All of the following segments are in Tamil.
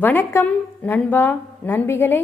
வணக்கம் நண்பா நண்பிகளே.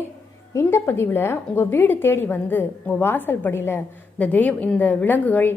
இந்த பதிவில் உங்கள் வீடு தேடி வந்து உங்கள் வாசல் படியில் இந்த தெய்வ இந்த விலங்குகள்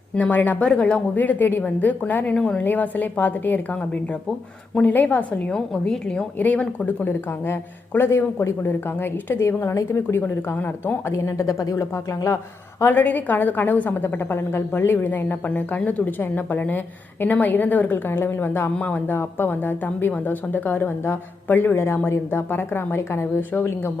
இந்த மாதிரி நபர்கள்லாம் உங்கள் வீடு தேடி வந்து குணாரின்னு உங்கள் நிலைவாசலே பார்த்துட்டே இருக்காங்க அப்படின்றப்போ உங்கள் நிலைவாசலையும் உங்கள் வீட்லேயும் இறைவன் கொடி கொண்டு இருக்காங்க குலதெய்வம் கொடி கொண்டு இருக்காங்க இஷ்ட தெய்வங்கள் அனைத்துமே குடி கொண்டு இருக்காங்கன்னு அர்த்தம். அது என்னன்றதை பதிவில் பார்க்கலாங்களா? ஆல்ரெடி கனவு கனவு சம்மந்தப்பட்ட பலன்கள். பள்ளி விழுந்தா என்ன பண்ணு? கண்ணு துடிச்சா என்ன பலனு? என்னம்மா இறந்தவர்கள் கனவில் வந்தா அம்மா வந்தா அப்பா வந்தா தம்பி வந்தா சொந்தக்காரு வந்தா பள்ளி விழுற மாதிரி இருந்தா பறக்கிற மாதிரி கனவு சிவலிங்கம்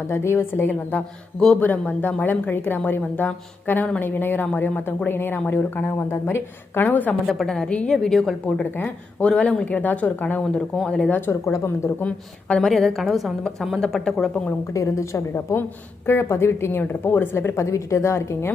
வந்தா தெய்வ சிலைகள் வந்தா கோபுரம் வந்தா மலம் கழிக்கிற மாதிரி வந்தா கணவன் மனைவி இணையிற மாதிரியோ மற்றவங்க கூட இணையிற மாதிரி ஒரு கனவு வந்தா அது மாதிரி கனவு சம்மந்தப்பட்ட நிறைய வீடியோக்கள் போட்டிருக்கேன். ஒருவேளை உங்களுக்கு ஏதாச்சும் ஒரு கனவு வந்திருக்கும் அதில் ஏதாச்சும் ஒரு குழப்பம் வந்திருக்கும் அது மாதிரி ஏதாவது கனவு சம்மந்த சம்மந்தப்பட்ட குழப்பங்கள் உங்ககிட்ட இருந்துச்சு அப்படின்றப்போ கீழே பதிவிட்டீங்கன்றப்போ ஒரு சில பேர் பதிவிட்டுட்டு தான் இருக்கீங்க.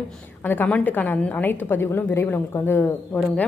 அந்த கமெண்ட்டுக்கான அனைத்து பதிவுகளும் விரைவில் உங்களுக்கு வந்து வருங்க.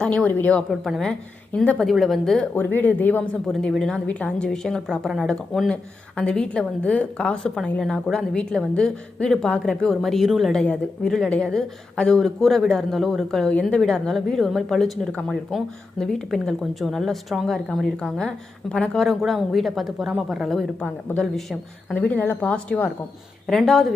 தனியாக ஒரு வீடியோ அப்லோட் பண்ணுவேன். இந்த பதிவில் வந்து ஒரு வீடு தெய்வாம்சம் பொருந்திய வீடுனா அந்த வீட்டில் அஞ்சு விஷயங்கள் ப்ராப்பராக நடக்கும். ஒன்று அந்த வீட்டில் வந்து காசு பணம் இல்லைனா கூட அந்த வீட்டில் வந்து வீடு பார்க்குறப்ப ஒரு மாதிரி இருள் அடையாது. இருள் அடையாது. அது ஒரு கூரை வீடாக இருந்தாலும் ஒரு க எந்த வீடாக இருந்தாலும் வீடு ஒரு மாதிரி பளிச்சுன்னு இருக்க மாதிரி இருக்கும். அந்த வீட்டு பெண்கள் கொஞ்சம் நல்லா ஸ்ட்ராங்காக இருக்க மாதிரி இருக்காங்க. பணக்காரங்க கூட அவங்க வீட்டை பார்த்து பொறாமப்படுற அளவு இருப்பாங்க. முதல் விஷயம். அந்த வீடு நல்லா பாசிட்டிவாக இருக்கும். ரெண்டாவது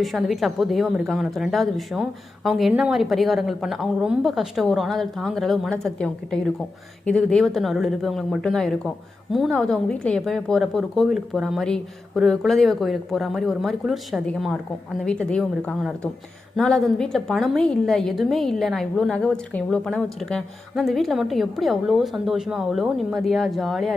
விஷயம் அந்த வீட்டில் அப்போது தெய்வம் இருக்காங்கன்னு அர்த்தம் ரெண்டாவது விஷயம் அவங்க என்ன மாதிரி பரிகாரங்கள் பண்ண அவங்க ரொம்ப கஷ்டம் வரும். ஆனால் அதில் தாங்குற அளவு மனசக்தி அவங்க கிட்ட இருக்கும். இதுக்கு தெய்வத்தின் அருள் இருப்பவங்களுக்கு மட்டும்தான் இருக்கும். மூணாவது அவங்க வீட்டில் எப்போயுமே போகிறப்போ ஒரு கோவிலுக்கு போகிற மாதிரி ஒரு குலதெய்வ கோவிலுக்கு போகிற மாதிரி ஒரு மாதிரி குளிர்ச்சி அதிகமாக இருக்கும். அந்த வீட்டில் தெய்வம் இருக்காங்கன்னு அர்த்தம். நாலாவது அந்த வீட்டில் பணமே இல்லை எதுவுமே இல்லை. நான் இவ்வளோ நகை வச்சுருக்கேன் இவ்வளோ பணம் வச்சுருக்கேன். ஆனால் அந்த வீட்டில் மட்டும் எப்படி அவ்வளோ சந்தோஷமாக அவ்வளோ நிம்மதியாக ஜாலியாக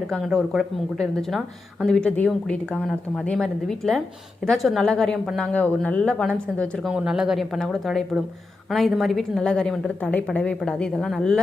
இருக்காங்கன்ற ஒரு குழப்பம் உங்ககிட்ட இருந்துச்சுன்னா அந்த வீட்டில் தெய்வம் குடியிருக்காங்கன்னு அர்த்தம்? அதே மாதிரி இந்த வீட்டில் ஏதாச்சும் ஒரு நல்ல காரியம் பண்ணாங்க ஒரு நல்ல பணம் சேர்ந்து வச்சுருக்காங்க ஒரு நல்ல காரியம் பண்ணால் கூட தடைப்படும். ஆனால் இது மாதிரி வீட்டில் நல்ல காரியம்ன்றது தடைப்படவே படாது. இதெல்லாம் நல்ல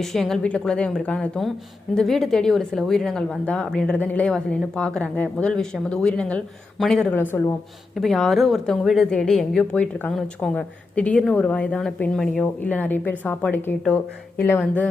விஷயங்கள் வீட்டில் குலதெய்வம் இருக்கான்னு அர்த்தம். இந்த வீடு தேடி ஒரு சில உயிரினங்கள் வந்தா அப்படின்றத நிலைவாசல் நின்று பார்க்குறாங்க முதல் விஷயம் வந்து உயிரினங்கள் மனிதர்களை சொல்லுவோம். இப்போ யாரோ ஒருத்தவங்க வீடு தேடி எங்கேயோ போயிட்டுருக்காங்கன்னு வச்சுக்கோங்க. திடீர்னு ஒரு வயதான பெண்மணியோ இல்லை நிறைய பேர் சாப்பாடு கேட்டோ இல்லை வந்து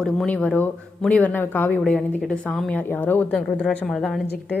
ஒரு முனிவரோ முனிவர்னா காவி உடை அணிந்துக்கிட்டு சாமியார் யாரோ ஒருத்தர் ருத்ராட்ச மலை தான் அணிஞ்சிக்கிட்டு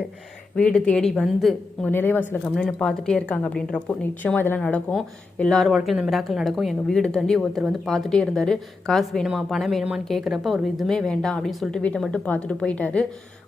வீடு தேடி வந்து உங்கள் நிலைவாசலில் கம்மின்னு பார்த்துட்டே இருக்காங்க அப்படின்றப்போ நிச்சயமாக இதெல்லாம் நடக்கும். எல்லார் வாழ்க்கையும் இந்த மிராக்கள் நடக்கும். எங்கள் வீடு தண்டி ஒருத்தர் வந்து பார்த்துட்டே இருந்தார். காசு வேணுமா பணம் வேணுமான்னு கேட்குறப்ப அவர் எதுவுமே வேண்டாம் அப்படின்னு சொல்லிட்டு வீட்டை மட்டும் பார்த்துட்டு போயிட்டாரு.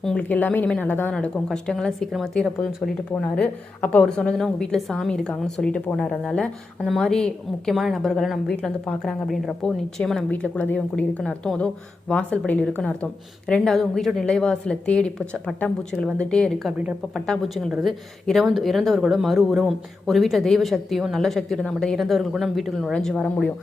உங்களுக்கு எல்லாமே இனிமேல் நல்லா தான் நடக்கும். கஷ்டங்கள்லாம் சீக்கிரமாக தீரப்போகுதுன்னு சொல்லிட்டு போனார். அப்போ அவர் சொன்னதுன்னா உங்கள் வீட்டில் சாமி இருக்காங்கன்னு சொல்லிட்டு போனார். அதனால் அந்த மாதிரி முக்கியமான நபர்களை நம்ம வீட்டில் வந்து பார்க்குறாங்க அப்படின்றப்போ நிச்சயமாக நம்ம வீட்டில் குலதெய்வம் கூடி இருக்குன்னு அர்த்தம். அதுவும் வாசல் படியில் இருக்குன்னு அர்த்தம். ரெண்டாவது உங்கள் வீட்டோட நிலைவாசலை தேடி பச்ச பட்டாம்பூச்சிகள் வந்துட்டே இருக்குது அப்படின்றப்ப பட்டாம்பூச்சிங்கன்றது இறந்து இறந்தவர்களோட மறு உருவம். ஒரு வீட்டில் தெய்வ சக்தியும் நல்ல சக்தியும் இருந்தால் மட்டும் இறந்தவர்கள் கூட நம்ம வீட்டுக்குள்ள நுழைஞ்சு வர முடியும்.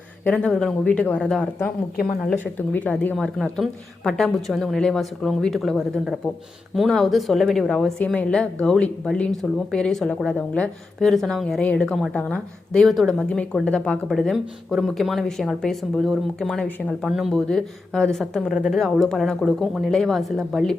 இறந்தவர்கள் உங்கள் வீட்டுக்கு வரதா அர்த்தம். முக்கியமாக நல்ல சக்தி உங்கள் வீட்டில் அதிகமாக இருக்குன்னு அர்த்தம். பட்டாம்பூச்சி வந்து உங்கள் நிலைவாசலுக்குள்ள உங்கள் வீட்டுக்குள்ளே வருதுன்றப்போ. மூணாவது சொல்ல வேண்டிய ஒரு அவசியமே இல்லை. கௌளி பள்ளின்னு சொல்லுவோம். பேரே சொல்லக்கூடாது அவங்கள. பேர் சொன்னால் அவங்க நிறைய எடுக்க மாட்டாங்கன்னா தெய்வத்தோட மகிமை கொண்டதாக பார்க்கப்படுது. ஒரு முக்கியமான விஷயங்கள் பேசும்போது ஒரு முக்கியமான விஷயங்கள் பண்ணும்போது அது சத்தம் விடுறது அவ்வளோ பலனை கொடுக்கும். உங்கள் நிலைவாசலில் பள்ளி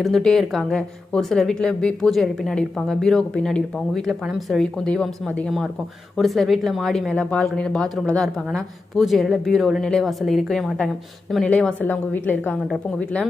இருந்துகிட்டே இருக்காங்க. ஒரு சிலர் வீட்டில் பீ பூஜை பின்னாடி இருப்பாங்க. பீரோவுக்கு பின்னாடி இருப்பாங்க. அவங்க வீட்டில் பணம் செழிக்கும் தெய்வாம்சம் அதிகமாக இருக்கும். ஒரு சிலர் வீட்டில் மாடி மேலே பால்கனியில் பாத்ரூமில் தான் இருப்பாங்கன்னா பூஜை அறையில் பீரோவில் நிலைவாசலில் இருக்கவே மாட்டாங்க. நம்ம நிலைவாசலில் அவங்க வீட்டில் இருக்காங்கன்றப்போ உங்கள் வீட்டில்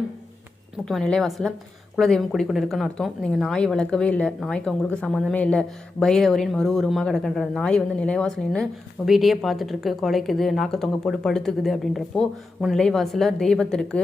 முக்கியமான நிலைவாசலில் குலதெய்வம் குடிக்கொண்டிருக்குன்னு அர்த்தம். நீங்கள் நாய் வளர்க்கவே இல்லை. நாய்க்கு அவங்களுக்கு சம்மந்தமே இல்லை. பைரவரின் மறு உருவமாக கிடக்கின்ற நாய் வந்து நிலைவாசல் நின்று உங்கள் வீட்டையே பார்த்துட்ருக்கு குலைக்குது நாக்கு தொங்க போட்டு படுத்துக்குது அப்படின்றப்போ உங்கள் நிலைவாசலில் தெய்வத்திற்கு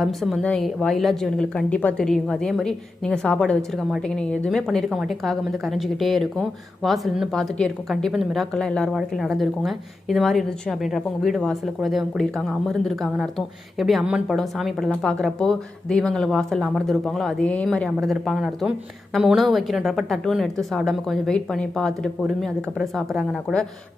அம்சம் வந்து வாயிலா ஜீவன்களுக்கு கண்டிப்பாக தெரியுங்க. அதே மாதிரி நீங்கள் சாப்பாடு வச்சுருக்க மாட்டீங்க நீங்கள் எதுவுமே பண்ணியிருக்க மாட்டேங்க காகம் வந்து கரைஞ்சிக்கிட்டே இருக்கும் வாசல் நின்று பார்த்துட்டே இருக்கும். கண்டிப்பாக இந்த மிராக்கெல்லாம் எல்லார் வாழ்க்கையில் நடந்திருக்குங்க. இது மாதிரி இருந்துச்சு அப்படின்றப்ப உங்கள் வீடு வாசலில் குலதெய்வம் கூடியிருக்காங்க அமர்ந்திருக்காங்கன்னு அர்த்தம். எப்படி அம்மன் படம் சாமி படம்லாம் பார்க்குறப்போ தெய்வங்கள் வாசலில் அமர்ந்திருப்பாங்களோ அதே மாதிரி அமர்ந்திருப்பாங்கன்னு அர்த்தம். நம்ம உணவு வைக்கிறோன்றப்ப டட்டுன்னு எடுத்து சாப்பிடாம கொஞ்சம் வெயிட் பண்ணி பார்த்துட்டு பொறுமை அதுக்கப்புறம் சாப்பிட்றாங்கன்னா கூட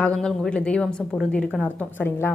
காகங்கள் உங்கள் வீட்டில் தெய்வம்சம் பொருந்தி இருக்குன்னு அர்த்தம். சரிங்களா?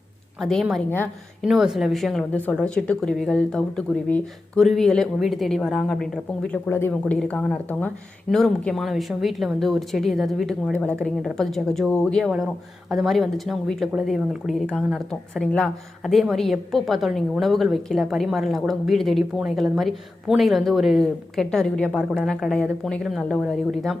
அதே மாதிரிங்க இன்னொரு சில விஷயங்கள் வந்து சொல்கிறோம் சிட்டுக்குருவிகள் தவிட்டுக்குருவி குருவிகளே உங்கள் வீடு தேடி வராங்க அப்படின்றப்போ உங்கள் வீட்டில் குலதெய்வம் குடி இருக்காங்கன்னு அர்த்தங்க. இன்னொரு முக்கியமான விஷயம் வீட்டில் வந்து ஒரு செடி ஏதாவது வீட்டுக்கு முன்னாடி வளர்க்குறீங்கன்றப்ப அது ஜெகஜோதியாக வளரும். அது மாதிரி வந்துச்சுன்னா உங்கள் வீட்டில் குலதெய்வங்கள் குடி இருக்காங்கன்னு அர்த்தம். சரிங்களா? அதே மாதிரி எப்போ பார்த்தாலும் நீங்கள் உணவுகள் வைக்கல பரிமாறலாம் கூட உங்கள் வீடு தேடி பூனைகள் அது மாதிரி பூனைகள் வந்து ஒரு கெட்ட அறிகுறியாக பார்க்கக்கூடாதுனா கிடையாது. பூனைகளும் நல்ல ஒரு அறிகுறி தான்.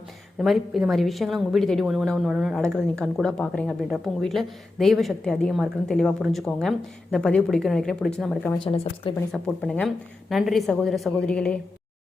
இது மாதிரி இது மாதிரி விஷயங்கள் உங்கள் வீடு தேடி ஒன்று ஒன்று ஒன்று நடக்கிறது நீங்கள் கண் கூட பார்க்குறீங்க அப்படின்றப்போ உங்கள் வீட்டில் தெய்வ சக்தி அதிகமாக இருக்குன்னு தெளிவாக புரிஞ்சுக்கோங்க. இந்த பதிவு பிடிக்கும்னு நினைக்கிறேன். பிடிச்சி நம்ம மறக்காம சப்ஸ்கிரைப் பண்ணி சப்போர்ட் பண்ணுங்கள் நன்றி சகோதர சகோதரிகளே.